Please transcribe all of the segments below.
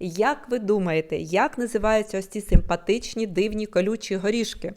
Як ви думаєте, як називаються ось ці симпатичні дивні колючі горішки?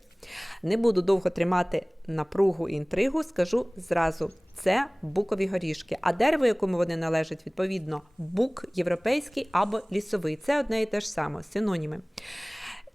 Не буду довго тримати напругу і інтригу, скажу зразу: це букові горішки. А дерево, якому вони належать, відповідно, бук європейський або лісовий. Це одне і те ж саме, синоніми.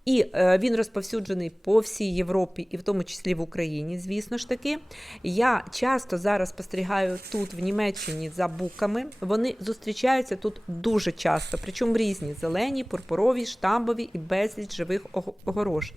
І е, він розповсюджений по всій Європі, і в тому числі в Україні, звісно ж таки. Я часто зараз спостерігаю тут, в Німеччині, за буками. Вони зустрічаються тут дуже часто, причому різні: зелені, пурпурові, штамбові і безліч живих огорож.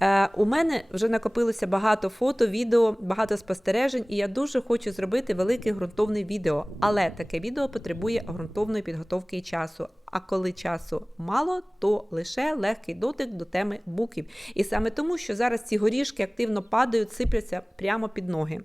Е, у мене вже накопилося багато фото, відео, багато спостережень, і я дуже хочу зробити велике ґрунтовне відео. Але таке відео потребує ґрунтовної підготовки і часу. А коли часу мало, то лише легкий дотик до теми буків. І саме тому, що зараз ці горішки активно падають, сипляться прямо під ноги.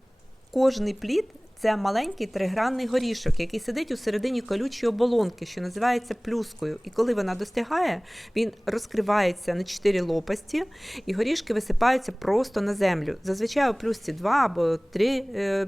Кожний плід це маленький тригранний горішок, який сидить у середині колючої оболонки, що називається плюскою. І коли вона достигає, він розкривається на чотири лопасті, і горішки висипаються просто на землю. Зазвичай у плюсці два або три е,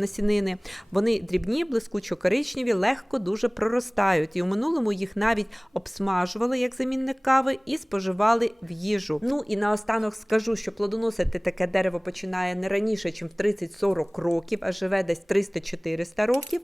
насінини. Вони дрібні, блискучо коричневі, легко дуже проростають. І у минулому їх навіть обсмажували як замінник кави і споживали в їжу. Ну і наостанок скажу, що плодоносити таке дерево починає не раніше, ніж в 30-40 років, а живе десь 300-400 років.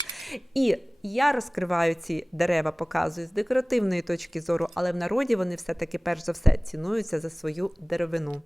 І я розкриваю ці дерева, показую з декоративної точки зору, але в народі вони все-таки перш за все цінуються за свою деревину.